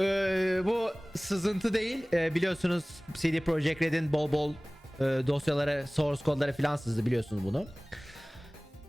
Ee, bu sızıntı değil. Ee, biliyorsunuz CD Projekt Red'in bol bol e, dosyaları, source kodları falan sızdı biliyorsunuz bunu.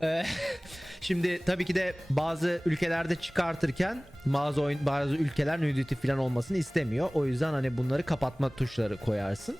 Ee, Şimdi tabii ki de bazı ülkelerde çıkartırken bazı oyun bazı ülkeler nudity falan olmasını istemiyor. O yüzden hani bunları kapatma tuşları koyarsın.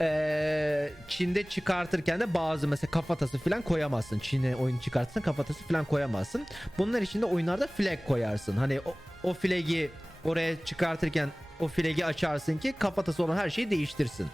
Ee, Çin'de çıkartırken de bazı mesela kafatası falan koyamazsın. Çin'e oyun çıkartırsan kafatası falan koyamazsın. Bunlar için de oyunlarda flag koyarsın. Hani o, o flag'i oraya çıkartırken o flag'i açarsın ki kafatası olan her şeyi değiştirsin.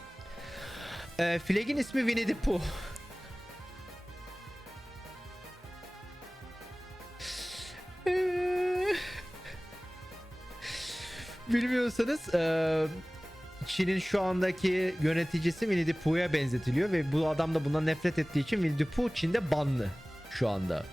Ee, flag'in ismi Winnie the Pooh. Bilmiyorsanız eee, Çin'in şu andaki yöneticisi Winnie the Pooh'ya benzetiliyor ve bu adam da bundan nefret ettiği için Winnie the Pooh Çin'de banlı şu anda.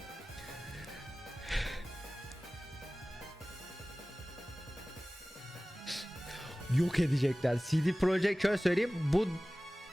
Yok edecekler. CD Projekt şöyle söyleyeyim bu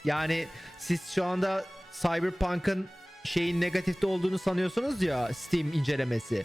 yani siz şu anda Cyberpunk'ın şeyin negatifte olduğunu sanıyorsunuz ya Steam incelemesi.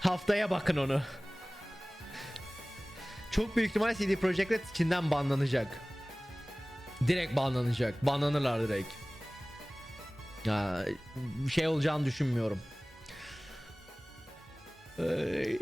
Haftaya bakın onu. Çok büyük ihtimal CD Projekt Red Çin'den banlanacak. Direkt banlanacak. Banlanırlar direkt. Ya, şey olacağını düşünmüyorum. Ay.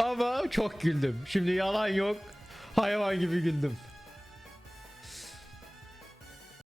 Ama çok güldüm. Şimdi yalan yok. Hayvan gibi güldüm.